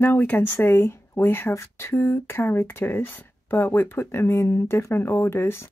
Now we can say we have two characters, but we put them in different orders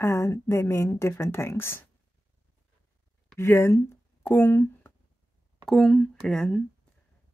and they mean different things. 人工工人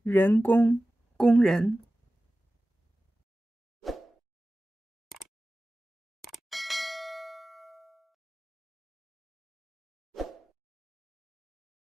人工工人